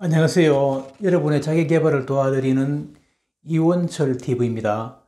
안녕하세요. 여러분의 자기 개발을 도와드리는 이원철 TV입니다.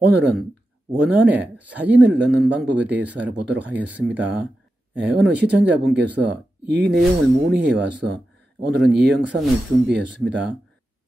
오늘은 원안에 사진을 넣는 방법에 대해서 알아보도록 하겠습니다. 예, 어느 시청자분께서 이 내용을 문의해 와서 오늘은 이 영상을 준비했습니다.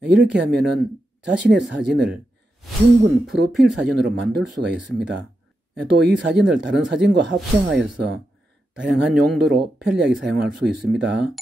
이렇게 하면은 자신의 사진을 둥근 프로필 사진으로 만들 수가 있습니다. 예, 또이 사진을 다른 사진과 합성하여서 다양한 용도로 편리하게 사용할 수 있습니다.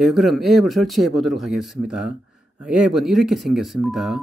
예, 그럼 앱을 설치해 보도록 하겠습니다. 앱은 이렇게 생겼습니다.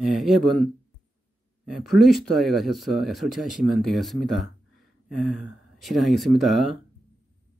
예, 앱은 예, 플레이스토어에 가셔서 예, 설치하시면 되겠습니다. 예, 실행하겠습니다.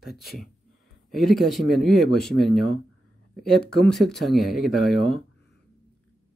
터치. 예, 이렇게 하시면 위에 보시면요. 앱 검색창에 여기다가요.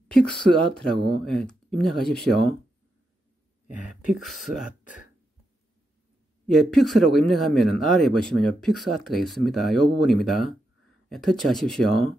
PicsArt라고 예, 입력하십시오. 예, PicsArt. 예, Pics라고 입력하면은 아래에 보시면요. PicsArt가 있습니다. 이 부분입니다. 예, 터치하십시오.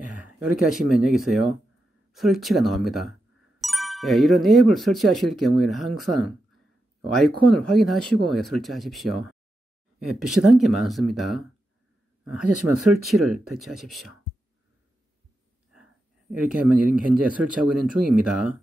예, 이렇게 하시면 여기서요. 설치가 나옵니다. 예, 이런 앱을 설치하실 경우에는 항상 아이콘을 확인하시고 예, 설치하십시오. 예, 비슷한 게 많습니다. 하셨으면 설치를 터치하십시오. 이렇게 하면 현재 설치하고 있는 중입니다.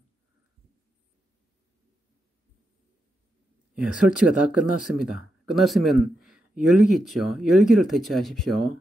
예, 설치가 다 끝났습니다. 끝났으면 열기 있죠. 열기를 터치하십시오.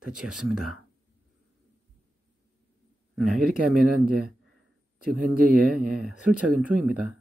터치했습니다. 네, 이렇게 하면은 이제 지금 현재에 예, 설치하기 중입니다.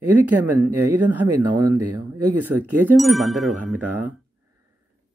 이렇게 하면 예, 이런 화면이 나오는데요. 여기서 계정을 만들어 합니다.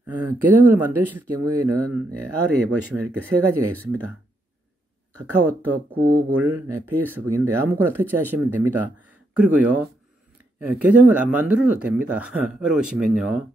어, 계정을 만드실 경우에는 예, 아래에 보시면 이렇게 세 가지가 있습니다. 카카오톡, 구글, 네, 페이스북인데 아무거나 터치하시면 됩니다. 그리고요, 예, 계정을 안 만들어도 됩니다. 어려우시면요.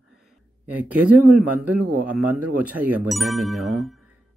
예, 계정을 만들고 안 만들고 차이가 뭐냐면요.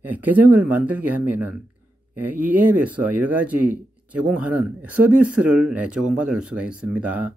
예, 계정을 만들게 하면은 예, 이 앱에서 여러 가지 제공하는 서비스를 예, 제공받을 수가 있습니다.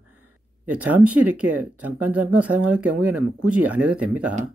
예, 잠시 이렇게 잠깐 잠깐 사용할 경우에는 굳이 안 해도 됩니다.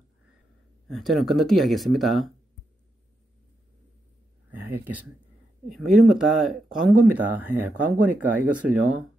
저는 건너뛰기 하겠습니다. 이렇게 뭐 이런 거 다 광고입니다. 광고니까 이것을요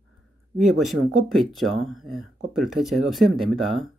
위에 보시면 곱표 있죠. 예, 곱표를 터치해서 없애면 됩니다.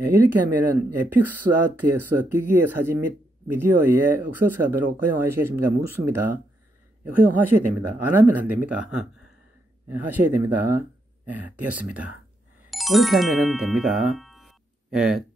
예, 이렇게 하면은 예, PicsArt에서 기기의 사진 및 미디어에 액세스하도록 허용하시겠습니다. 묻습니다. 예, 허용하셔야 됩니다. 안 하면 안 됩니다. 예, 하셔야 됩니다. 예, 되었습니다. 이렇게 하면은 됩니다.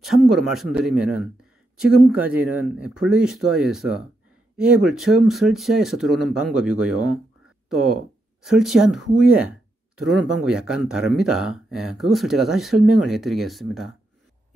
참고로 말씀드리면은 지금까지는 플레이 스토어에서 앱을 처음 설치해서 들어오는 방법이고요. 또 설치한 후에 들어오는 방법이 약간 다릅니다. 예, 그것을 제가 다시 설명을 해드리겠습니다.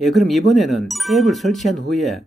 예, 그럼 이번에는 앱을 설치한 후에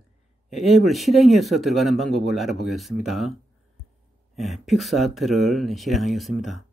앱을 실행해서 들어가는 방법을 알아보겠습니다. 예, 픽스아트를 실행하겠습니다.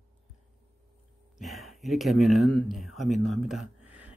예, 이렇게 하면은 예, 화면이 나옵니다.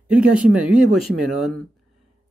이렇게 하시면 위에 보시면은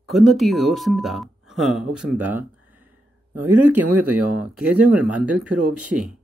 건너뛰기가 없습니다. 없습니다. 어, 이럴 경우에도요, 계정을 만들 필요 없이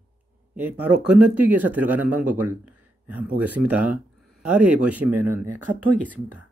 예, 바로 건너뛰기에서 들어가는 방법을 한번 보겠습니다. 아래에 보시면은 예, 카톡이 있습니다.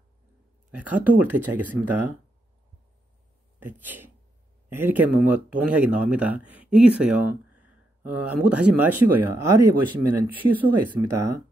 예, 카톡을 터치하겠습니다. 터치. 예, 이렇게 하면 뭐 동약이 나옵니다. 여기서요, 어, 아무것도 하지 마시고요. 아래에 보시면은 취소가 있습니다.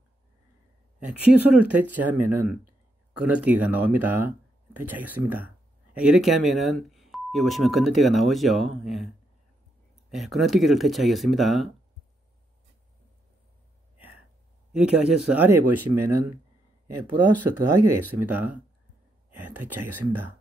취소를 터치하면은 건너뛰기가 나옵니다. 터치하겠습니다. 이렇게 하면은 여기 보시면 건너뛰기가 나오죠. 예. 건너뛰기를 터치하겠습니다. 이렇게 하셔서 아래 에 보시면은 예, 플러스 더하기가 있습니다. 예, 터치하겠습니다.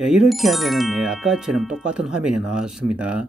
예, 이렇게 하면은 예, 아까처럼 똑같은 화면이 나왔습니다.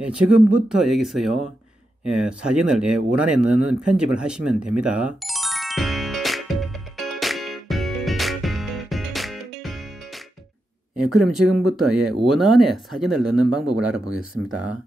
예, 지금부터 여기서요 예, 사진을 예, 원안에 넣는 편집을 하시면 됩니다. 예, 그럼 지금부터 예, 원안에 사진을 넣는 방법을 알아보겠습니다.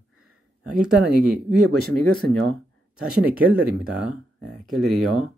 일단은 여기 위에 보시면 이것은요 자신의 갤러리입니다. 예, 갤러리요.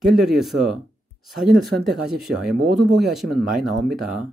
갤러리에서 사진을 선택하십시오. 예, 모두 보기 하시면 많이 나옵니다.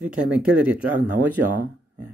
이렇게 하면 갤러리에 쫙 나오죠. 예.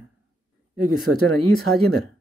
여기서 저는 이 사진을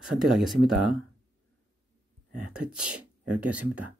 선택하겠습니다. 예, 터치 이렇게 했습니다.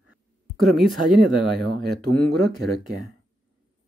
그럼 이 사진에다가요. 예, 둥그렇게 이렇게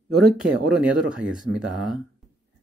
이렇게 오려내도록 하겠습니다.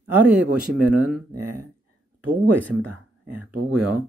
아래에 보시면은 예, 도구가 있습니다. 예, 도구요.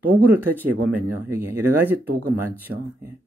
도구를 터치해 보면요. 여기 여러 가지 도구 많죠. 예.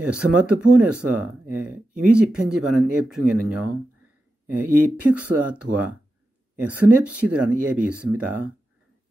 예, 스마트폰에서 예, 이미지 편집하는 앱 중에는요, 예, 이 PicsArt와 예, Snapseed라는 앱이 있습니다.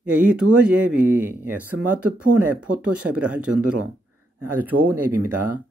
예, 이 두 가지 앱이 예, 스마트폰의 포토샵이라 할 정도로 아주 좋은 앱입니다.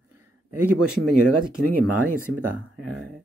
여기 보시면 여러 가지 기능이 많이 있습니다. 예,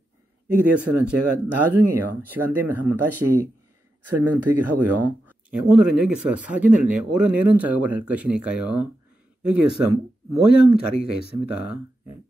여기 대해서는 제가 나중에요, 시간 되면 한번 다시 설명드리기로 하고요. 예, 오늘은 여기서 사진을 내, 오려내는 작업을 할 것이니까요. 여기에서 모양 자르기가 있습니다. 예,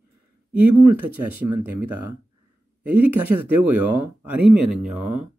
이 부분을 터치하시면 됩니다. 예, 이렇게 하셔도 되고요. 아니면은요.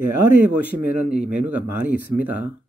예, 아래에 보시면은 이 메뉴가 많이 있습니다.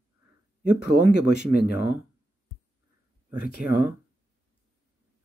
옆으로 옮겨 보시면요. 이렇게요.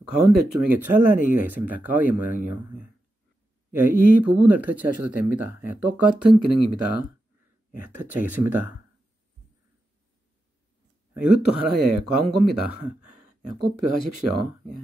가운데 좀 이게 잘라내기가 있습니다. 가위 모양이요. 예, 이 부분을 터치하셔도 됩니다. 예, 똑같은 기능입니다. 예, 터치하겠습니다. 이것도 하나의 광고입니다. 예, 꽃표 하십시오. 예,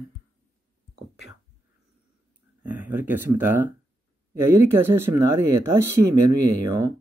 꽃표. 예, 이렇게 했습니다. 예, 이렇게 하셨으면 아래에 다시 메뉴에요.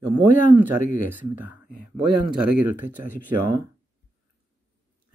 모양 자르기가 있습니다. 예, 모양 자르기를 터치하십시오.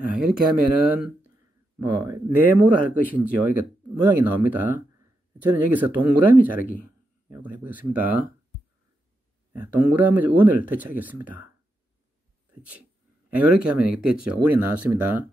예, 이렇게 하면은 뭐 네모로 할 것인지요. 이렇게 모양이 나옵니다. 저는 여기서 동그라미 자르기 이걸 해보겠습니다. 예, 동그라미 원을 터치하겠습니다. 터치. 이렇게 하면 이게 됐죠. 원이 나왔습니다.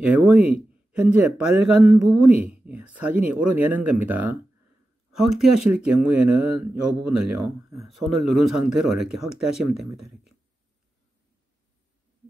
예, 원이 현재 빨간 부분이 사진이 오르내는 겁니다. 확대하실 경우에는 이 부분을요, 손을 누른 상태로 이렇게 확대하시면 됩니다. 이렇게.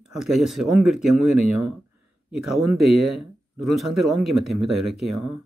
확대하셨어요. 옮길 경우에는요, 이 가운데에 누른 상태로 옮기면 됩니다. 이렇게요.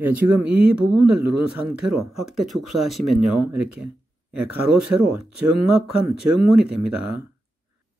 예, 지금 이 부분을 누른 상태로 확대 축소하시면요, 이렇게 예, 가로 세로 정확한 정원이 됩니다.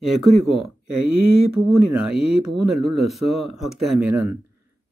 예, 그리고 예, 이 부분이나 이 부분을 눌러서 확대하면은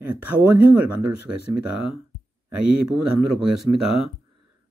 예, 타원형을 만들 수가 있습니다. 아, 이 부분 한번 눌러보겠습니다.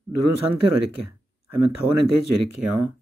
누른 상태로 이렇게 하면 타원은 되죠. 이렇게요.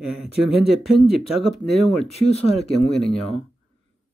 예, 지금 현재 편집 작업 내용을 취소할 경우에는요.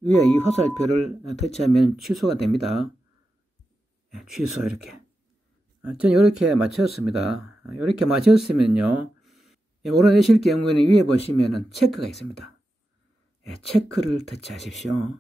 위에 이 화살표를 터치하면 취소가 됩니다. 예, 취소 이렇게. 아, 저는 이렇게 맞췄습니다. 이렇게 맞췄으면요. 예, 오른내실 경우에는 위에 보시면은 체크가 있습니다. 예, 체크를 터치하십시오.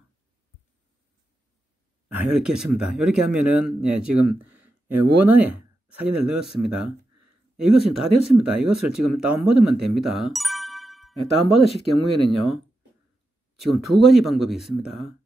아, 이렇게 했습니다. 이렇게 하면은, 예, 지금 예, 원안에 사진을 넣었습니다. 이것은 다 됐습니다. 이것을 지금 다운받으면 됩니다. 예, 다운받으실 경우에는요. 지금 두 가지 방법이 있습니다.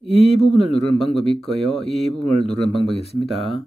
이 부분을 누르는 방법이 있고요. 이 부분을 누르는 방법이 있습니다.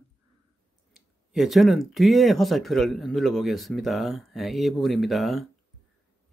예, 저는 뒤에 화살표를 눌러 보겠습니다. 예, 이 부분입니다.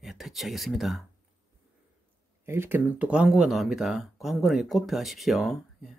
예, 터치하겠습니다. 예, 이렇게 또 광고가 나옵니다. 광고는 꼽혀 하십시오. 예.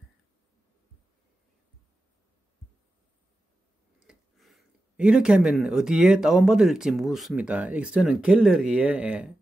이렇게 하면 어디에 다운받을지 묻습니다. 여기서 저는 갤러리에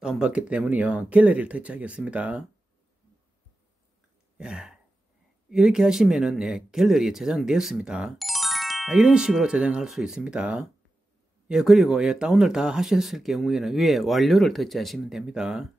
다운받기 때문에요. 갤러리를 터치하겠습니다. 예. 이렇게 하시면은 예, 갤러리에 저장되었습니다. 이런 식으로 저장할 수 있습니다. 예, 그리고 예, 다운을 다 하셨을 경우에는 위에 완료를 터치하시면 됩니다.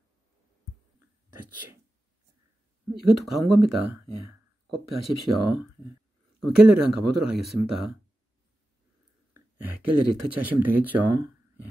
터치. 이것도 광고입니다. 예, 코피하십시오. 예. 갤러리 한번 가보도록 하겠습니다. 예, 갤러리 터치하시면 되겠죠. 예.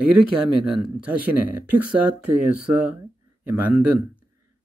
예. 이렇게 하면은 자신의 픽스아트에서 만든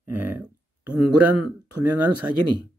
예, 동그란 투명한 사진이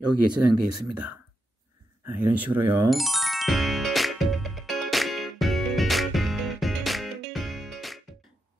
여기에 저장되어 있습니다. 아, 이런 식으로요.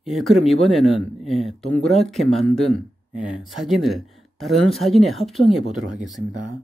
예, 그럼 이번에는 예, 동그랗게 만든 예, 사진을 다른 사진에 합성해 보도록 하겠습니다.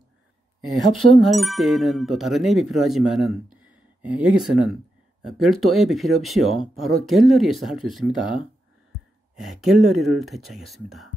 예, 합성할 때는 또 다른 앱이 필요하지만은 예, 여기서는 별도 앱이 필요 없이요. 바로 갤러리에서 할 수 있습니다. 예, 갤러리를 터치하겠습니다.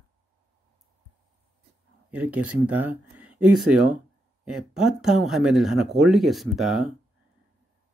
이렇게 했습니다. 여기서요. 예, 바탕 화면을 하나 고르겠습니다.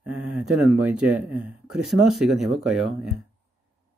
예, 저는 뭐 이제 예, 크리스마스 이건 해볼까요? 예,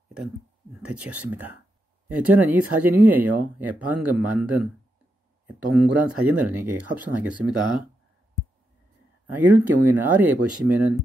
일단 터치했습니다. 예, 저는 이 사진 위에요. 예, 방금 만든 동그란 사진을 이게 합성하겠습니다. 아, 이럴 경우에는 아래에 보시면은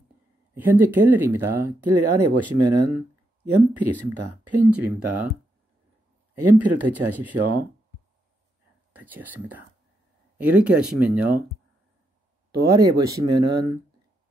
현재 갤러리입니다. 갤러리 아래에 보시면은 연필이 있습니다. 편집입니다. 연필을 터치하십시오. 터치했습니다. 이렇게 하시면요. 또 아래에 보시면은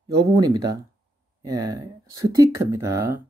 이 부분입니다. 예, 스티커입니다.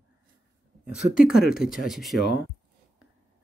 스티커를 터치하십시오.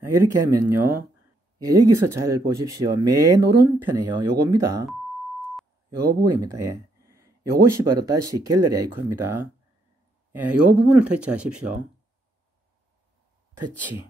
이렇게 하면요. 예, 여기서 잘 보십시오. 맨 오른편에요. 요겁니다. 요 부분입니다. 예. 요것이 바로 다시 갤러리 아이콘입니다. 예, 요 부분을 터치하십시오. 터치.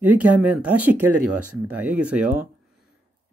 이렇게 하면 다시 갤러리 왔습니다. 여기서요.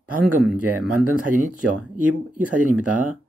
방금 이제 만든 사진 있죠? 이, 이 사진입니다.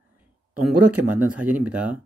동그랗게 만든 사진입니다.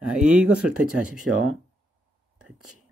아, 이것을 터치하십시오. 터치.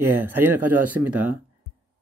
예, 사진을 가져왔습니다.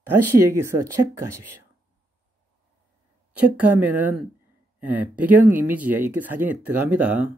다시 여기서 체크하십시오. 체크하면은 예, 배경 이미지에 이렇게 사진이 들어갑니다.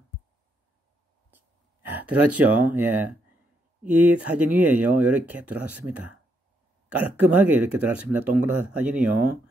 아, 들어갔죠? 예. 이 사진 위에요. 이렇게 들어왔습니다. 깔끔하게 이렇게 들어왔습니다. 동그란 사진이요.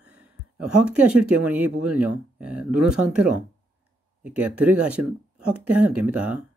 확대하실 경우는 이 부분을요. 예, 누른 상태로 이렇게 들어가신 확대하면 됩니다.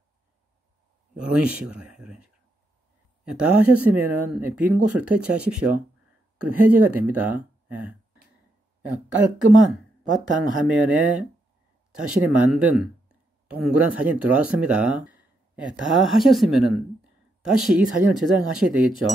이런 식으로요. 이런 식으로. 예, 다 하셨으면은 빈 곳을 터치하십시오. 그럼 해제가 됩니다. 예. 깔끔한 바탕 화면에 자신이 만든 동그란 사진이 들어왔습니다. 예, 다 하셨으면은 다시 이 사진을 저장하셔야 되겠죠.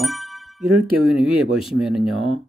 이럴 경우에는 위에 보시면은요.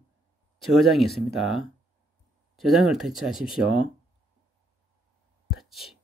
저장이 있습니다. 저장을 터치하십시오. 터치.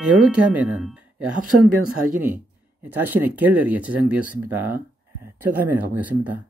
네, 이렇게 하면은 합성된 사진이 자신의 갤러리에 저장되었습니다. 첫 화면에 가보겠습니다.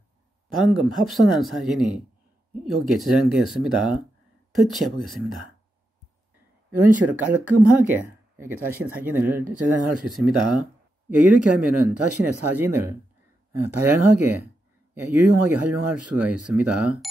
방금 합성한 사진이 여기에 저장되었습니다. 터치해 보겠습니다. 이런 식으로 깔끔하게 이렇게 자신의 사진을 저장할 수 있습니다. 예, 이렇게 하면은 자신의 사진을 어, 다양하게 예, 유용하게 활용할 수가 있습니다.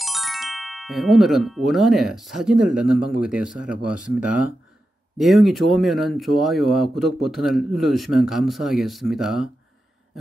예, 오늘은 원안에 사진을 넣는 방법에 대해서 알아보았습니다. 내용이 좋으면 좋아요와 구독 버튼을 눌러주시면 감사하겠습니다.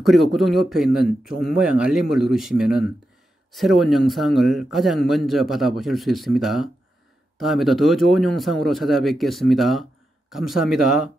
그리고 구독 옆에 있는 종 모양 알림을 누르시면 새로운 영상을 가장 먼저 받아보실 수 있습니다. 다음에도 더 좋은 영상으로 찾아뵙겠습니다. 감사합니다.